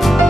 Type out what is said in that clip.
Bye.